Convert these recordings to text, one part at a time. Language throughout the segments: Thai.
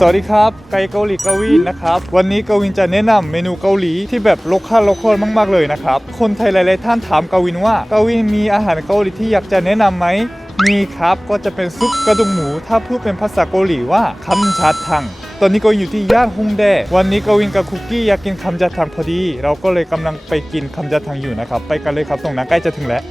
สวัสดีครับไก่เกาหลีกวินนะครับวันนี้กวินจะแนะนำเมนูเกาหลีที่แบบโลคอลโลคอลมากๆเลยนะครับคนไทยหลายๆท่านถามกวินว่ากวินมีอาหารเกาหลีที่อยากจะแนะนำไหมมีครับก็จะเป็นซุปกระดูกหมู ถ้าพูดเป็นภาษาเกาหลีว่าคัมชัดทังตอนนี้ก็อยู่ที่ย่านฮงแด วันนี้กวินกับคุกกี้อยากกินคัมจัดทังพอดี เราก็เลยกำลังไปกินคัมจัดทังอยู่นะครับไปกันเลยครับตรงนั้นใกล้จะถึงแล้ว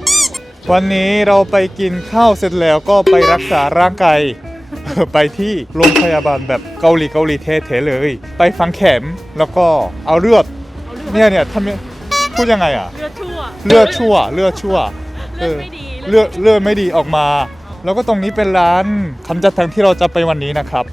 วันนี้เราไปกินข้าวเสร็จแล้วก็ไปรักษาร่างกาย ไปที่โรงพยาบาลแบบเกาหลีเกาหลีเท่ๆเลย ไปฝังเข็มแล้วก็เอาเลือดเนี่ยเนี่ยทำพูดยังไงอะเลือดชั่วเลือดชั่วเลือดชั่วเลือดไม่ดีเลือดเลือดไม่ดีออกมา แล้วก็ตรงนี้เป็นร้านคำจัดทางที่เราจะไปวันนี้นะครับ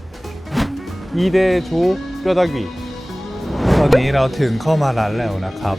อีเดชูเกอดักบีตอนนี้เราถึงเข้ามาร้านแล้วนะครับ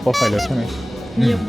เปิดไฟแล้วใช่ไหมเยี่ยม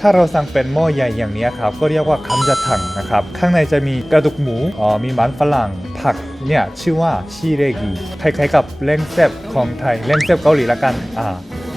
ถ้าเราสั่งเป็นหม้อใหญ่อย่างนี้ครับก็เรียกว่าคำจัดถังนะครับข้างในจะมีกระดูกหมูอ๋อมีมันฝรั่งผักเนี่ยชื่อว่าชีเรกีคล้ายๆกับเล้งแซบของไทยเล้งแซบเกาหลีละกันอ่า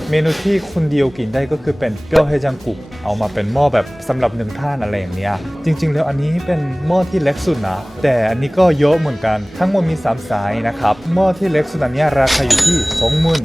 เมนูที่คนเดียวกินได้ก็คือเป็นเกี๊ยวเฮจังกุกเอามาเป็นหม้อแบบสำหรับหนึ่งท่านอะไรอย่างเนี้ยจริง ๆ แล้วอันนี้เป็นหม้อที่เล็กสุดนะ แต่อันนี้ก็เยอะเหมือนกันทั้งหมดมี3สายนะครับหม้อที่เล็กสุดอันนี้ราคาอยู่ที่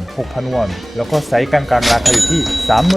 26,000วอนแล้วก็ไซส์กลางๆราคาอยู่ที่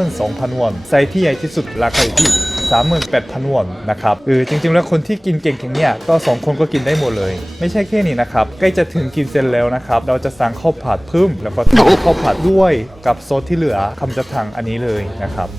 32,000วอนไซส์ที่ใหญ่ที่สุดราคาอยู่ที่ 38,000วอนนะครับเออจริงๆ แล้วคนที่กินเก่งๆเนี่ยก็ 2 คนก็กินได้หมดเลย ไม่ใช่แค่นี้นะครับ ใกล้จะถึงกินเสร็จแล้วนะครับ เราจะสั่งข้าวผัดเพิ่ม แล้วก็สั่งข้าวผัดด้วยกับซอสที่เหลือคำจะทางอันนี้เลยนะครับ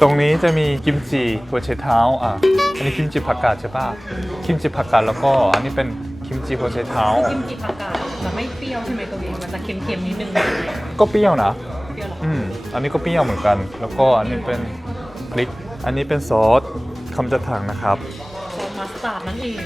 ตรงนี้จะมีกิมจิหัวไชเท้าอะ อันนี้กิมจิผักกาดใช่ปะกิมจิผักกาดแล้วก็อันนี้เป็นกิมจิหัวไชเท้ากิมจิผักกาดจะไม่เปรี้ยวใช่ไหมกวินมันจะเค็มๆนิดนึง ก็เปรี้ยวนะเปรี้ยวเหร ออืมอันนี้ก็เปรี้ยวเหมือนกัน แล้วก็อันนี้เป็นพริก อันนี้เป็นซอสคำจะถังนะครับซอสมัสตาร์ดนั่นเอง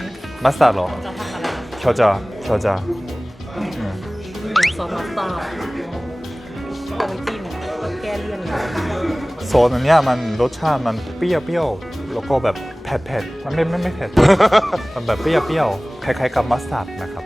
มัสตาร์ดเหรอจะทำอะไรนะเคียวจาเคียวจาอืมเนี่ยซอสมัสตาร์ดเอาไว้จิ้มแก้เลี่ยนซอสอันเนี้ยมันรสชาติมันเปรี้ยวเปรี้ยวๆแล้วก็แบบเผ็ดเผ็ดๆมันไม่ไม่ไม่เผ็ด มันแบบเปรี้ยวเปรี้ยวๆคล้ายๆกับมัสตาร์ดนะครับ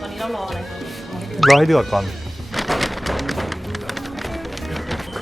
ตอนนี้เรารออะไรคะรอให้เดือดรอให้เดือดก่อน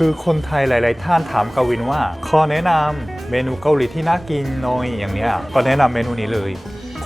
คือคนไทยหลาย ๆ ท่านถามกวินว่าขอแนะนำเมนูเกาหลีที่น่ากินหน่อยอย่างเนี้ย ก็แนะนำเมนูนี้เลย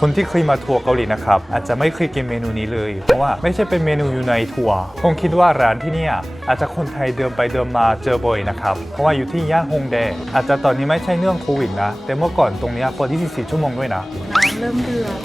คนที่เคยมาทัวร์เกาหลีนะครับ อาจจะไม่เคยกินเมนูนี้เลย เพราะว่าไม่ใช่เป็นเมนูอยู่ในทัวร์ผมคิดว่าร้านที่เนี่ยอาจจะคนไทยเดินไปเดินมาเจอบ่อยนะครับ เพราะว่าอยู่ที่ย่านฮงแด อาจจะตอนนี้ไม่ใช่เรื่องโควิดนะ แต่เมื่อก่อนตรงเนี้ยเปิด24 ชั่วโมงด้วยนะ น้ำเริ่มเดือด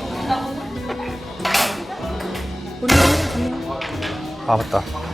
คุณนุ้ยคุณนุ้ย 아 맞다.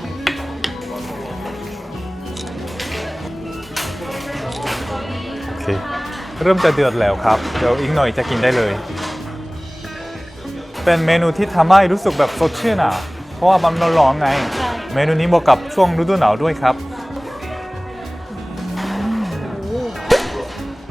ิ เริ่มจะเดือดแล้วครับ เดี๋ยวอีกหน่อยจะกินได้เลย เป็นเมนูที่ทำให้รู้สึกแบบสดชื่นอะ เพราะว่ามันร้อนไง เมนูนี้เหมาะกับช่วงฤดูหนาวด้วยครับ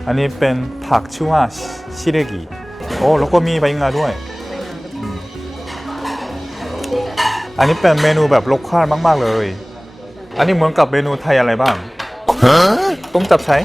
อันนี้เป็นผักชื่อว่าชิเรกิโอ้แล้วก็มีใบงาด้วย อันนี้เป็นเมนูแบบโลคอลมาก ๆ เลย อันนี้เหมือนกับเมนูไทยอะไรบ้าง ต้มจับใช้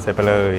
เสร็จไปเลย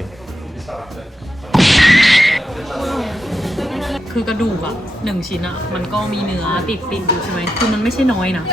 คือกระดูกอ่ะหนึ่งชิ้นอ่ะ มันก็มีเนื้อติดติดๆอยู่ใช่ไหมคือมันไม่ใช่น้อยนะ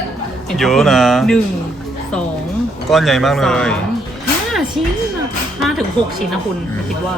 ห็ป เยอะนะ หนึ่งสอง ก้อนใหญ่มากเล สาย มห้าชิ้นอะห้าถึงหกชิ้นนะคุณคิดว่า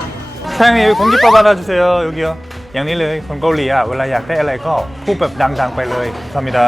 사장님 공깃밥 하나 주세요 여기요 อย่างนี้เลยคนเกาหลีอ่ะเวลาอยากได้อะไรก็พูดแบบดัง ๆ ไปเลยทำมิดา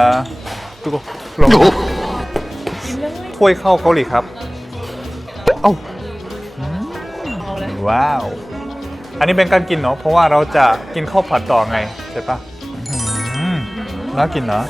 ตุกลงถ้วยข้าวเกาหลีครับ เอ้า เอาแล้ ว้าว อันนี้เป็นการกินเนาะเพราะว่าเราจะกินข้าวผัดต่อไงใช่ปะอืมน่ากินนะ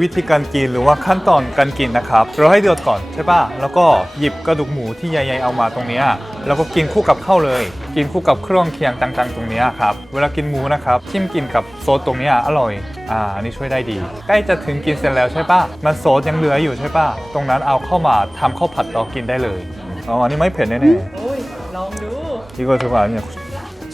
วิธีการกินหรือว่าขั้นตอนการกินนะครับ เราให้เดือดก่อนใช่ปะแล้วก็หยิบกระดูกหมูที่ใหญ่ๆเอามาตรงเนี้ยแล้วก็กินคู่กับข้าวเลย กินคู่กับเครื่องเคียงต่างๆ ตรงเนี้ยครับ เวลากินหมูนะครับชิมกินกับโซสตรงเนี้ยอร่อย อ่าอันนี้ช่วยได้ดี ใกล้จะถึงกินเสร็จแล้วใช่ปะมันโซสยังเหลืออยู่ใช่ปะตรงนั้นเอาเข้ามาทำข้าวผัดต่อกินได้เลย อ๋อ อันนี้ไม่เผ็ดแน่ๆ โอ้ย ลองดู 이거 저거 아니야.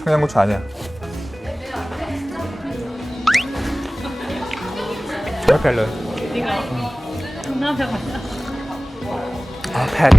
청양고추 아니야. 펠러. 아, 펠러.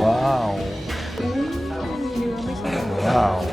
와우. 와우.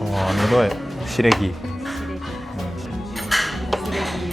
오늘의 시래기.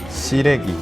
시래기.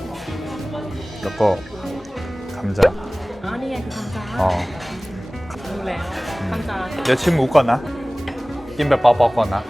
이거 그 감자. 어. แล้วคำจาเดี๋ยวชิมหมูก่อนนะ กินแบบเปล่าๆก่อนนะ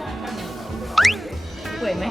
สวยไหม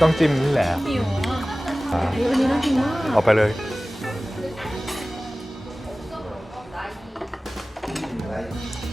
ต้องจิ้มนี่แหละ หิวอะอ่าเฮ้ยอันนี้น่ากินมากเอาไปเลย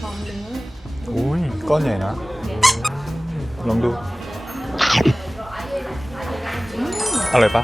ความเนื้ออุ้ยก้อนใหญ่นะ ลองดู อร่อยปะ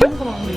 นุ่มกำลังดี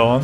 ร้อน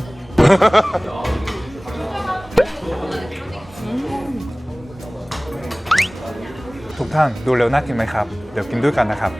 ทุกท่านดูเร็วน่ากินไหมครับ เดี๋ยวกินด้วยกันนะครับ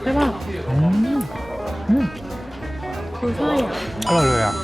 ใช่ป่ะคือใช่อะอร่อยเลยอะ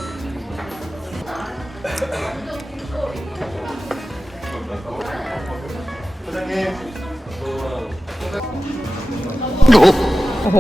โอ้โห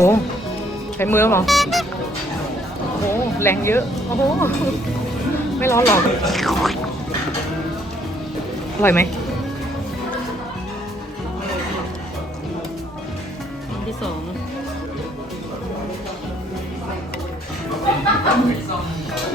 ใช้มือเหรอโอ้โห แรงเยอะ โอ้โห ไม่ร้อนหรอก อร่อยไหมอันที่สอง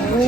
โอ้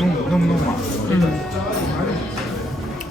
นุ่มๆอะ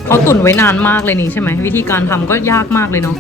เขาตุ๋นไว้นานมากเลยนี่ใช่ไหม วิธีการทำก็ยากมากเลยเนาะ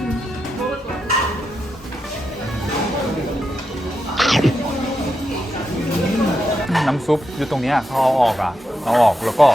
น้ำซุปอยู่ตรงเนี้ยเขาเอาออกอะเอาออกแล้วก็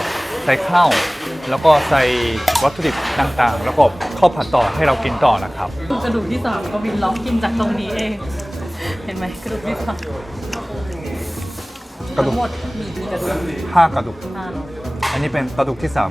ใส่ข้าว แล้วก็ใส่วัตถุดิบต่างๆ แล้วก็ข้าวผัดต่อให้เรากินต่อนะครับ กระดูกที่สามก็วินล็อกกินจากตรงนี้เอง เห็นไหมกระดูกที่สามกระดูกทั้งหมดมีกี่กระดูกห้ากระดูก ห้าเนาะอันนี้เป็นกระดูกที่สาม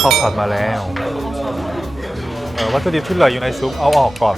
ข้าวผัดมาแล้วเอ่อวัตถุดิบที่เหลืออยู่ในซุปเอาออกก่อน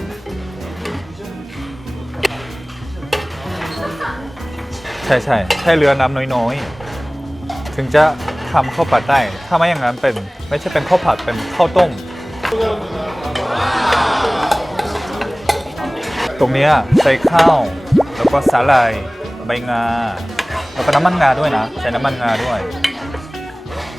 ช่ใช่ใช่เรือน้ำน้อยๆ ถึงจะทำข้าวผัดได้ ถ้าไม่อย่างนั้นเป็นไม่ใช่เป็นข้าวผัดเป็นข้าวต้ม ตรงเนี้ยใส่ข้าว แล้วก็สาหร่ายใบงา แล้วก็น้ำมันงาด้วยนะ ใส่น้ำมันงาด้วย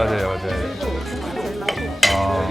맞아요, 맞아요. 아,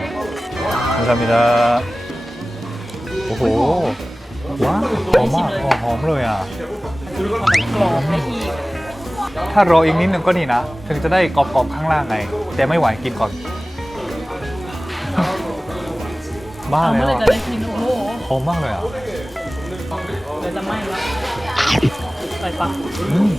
감사합니다. 오호. 와,ห อมมากหอมหอมเลยอะกรอบได้อีกถ้ารออีกนิดนึงก็ดีนะ ถึงจะได้กรอบๆข้างล่างไง แต่ไม่ไหวกินก่อน บ้าเอาแล้เมื่อวไหรอะจะได้กินโอ้โหหอมมากเลยอะเดี๋ยวจะไหม้ละใส่ปะอืม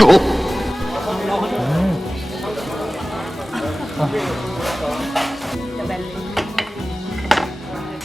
ร้อนอืมจะแบนลิ้น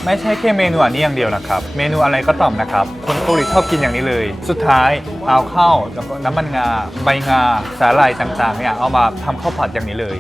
ไม่ใช่แค่เมนูอันนี้อย่างเดียวนะครับ เมนูอะไรก็ตามนะครับ คนเกาหลีชอบกินอย่างนี้เลย สุดท้ายเอาข้าวแล้วก็น้ำมันงา ใบงา สาหร่ายต่างๆเนี่ยเอามาทำข้าวผัดอย่างนี้เลย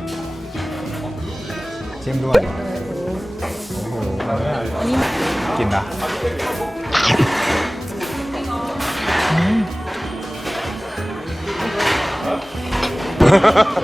จิ้มด้วยโอ้โหกินนะอืม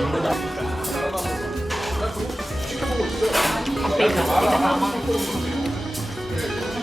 ติดอะติดกระ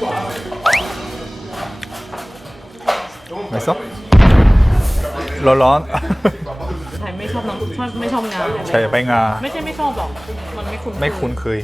ทะมากไม่ซร้อนร้อนใครไม่ชอบน้ำชอบไม่ชอบงาๆใช่ใบงา ไม่ใช่ไม่ชอบหรอก มันไม่คุ้นไม่คุ้นเคย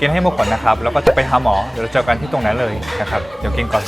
กินให้หมดก่อนนะครับ แล้วก็จะไปหาหมอ เดี๋ยวเราเจอกันที่ตรงนั้นเลยนะครับ เดี๋ยวกินก่อน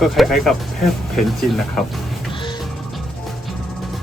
ก็คล้ายๆกับแพทย์แผนจีนนะครับ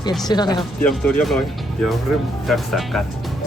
เปลี่ยนเสื้อแล้ว เตรียมตัวเรียบร้อย เดี๋ยวเริ่มรักษากัน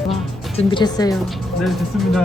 ว่าจุนบิเทเซล 네, 됐습니다.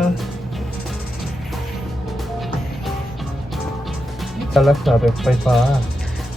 잘รักษาแบบไฟฟ้า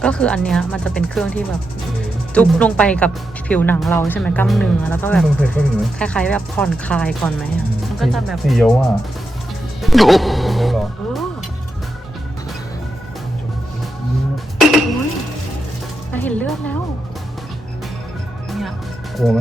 ก็คืออันเนี้ยมันจะเป็นเครื่องที่แบบจุ๊บลงไปกับผิวหนังเราใช่ไหมกล้ามเนื้อแล้วก็แบบ ต้องใช้ก็มีไหม คล้ายๆแบบผ่อนคลายก่อนไหมอะมันก็จะแบบ สีเยอะอ่ะเยอะเหรอ เออ เห็นเลือดแล้ว เนี่ยกลัวไหม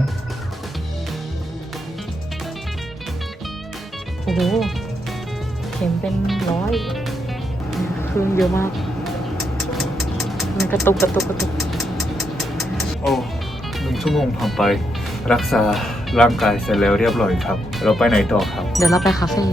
โอ้โหเข็มเป็นร้อยคืนเยอะมาก มันกระตุกกระตุกกระตุกโอ้ชั่วโมงผ่านไป รักษาร่างกายเสร็จแล้วเรียบร้อยครับ เราไปไหนต่อครับ เดี๋ยวเราไปคาเฟ่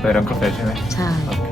ไปร้านกาแฟใช่ไหมใช่ โอเค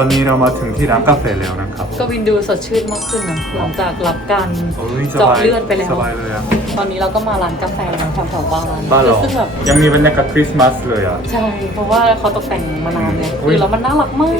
ตอนนี้เรามาถึงที่ร้านกาแฟแล้วนะครับก็วินดูสดชื่นมากขึ้นนะหลังจากรับการโอ้ยสเจาะบายเลือดไปแล้วสบายเลยอะตอนนี้เราก็มาร้านกาแฟแถวๆบ้านบ้านเราซึ่งแบบยังมีบรรยากาศคริสต์มาสเลยอะใช่เพราะว่าเขาตกแต่งมานานเลยอุ๊ยคือแล้วมันน่ารักมา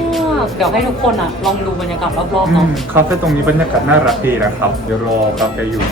ก เดี๋ยวให้ทุกคนอะลองดูบรรยากาศรอบอืๆเนาะมคาเฟ่ตรงนี้บรรยากาศน่ารักดีนะครับเดี๋ยวรอกาแฟอยู่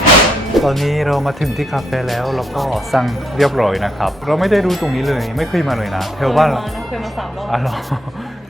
ตอนนี้เรามาถึงที่คาเฟ่แล้วแล้วก็สั่งเรียบร้อยนะครับ เราไม่ได้รู้ตรงนี้เลยไม่เคยมาเลยนะแถวบ้านเรา เคยมาสามรอบ อ๋อเหรอ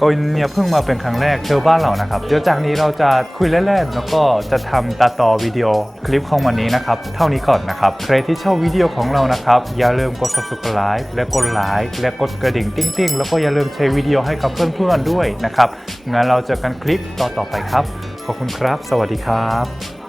ก็เนี่ยเพิ่งมาเป็นครั้งแรกเทลบ้านเรานะครับ เดี๋ยวจากนี้เราจะคุยเล่นๆ แล้วก็จะทำตัดต่อวิดีโอคลิปของวันนี้นะครับ เท่านี้ก่อนนะครับ ใครที่ชอบวิดีโอของเรานะครับ อย่าลืมกด subscribe และกดไลค์และกดกระดิ่งติ้งๆ แล้วก็อย่าลืมแชร์วิดีโอให้กับเพื่อนๆด้วยนะครับงั้นเราเจอกันคลิปต่อๆไปครับ ขอบคุณครับ สวัสดีครับ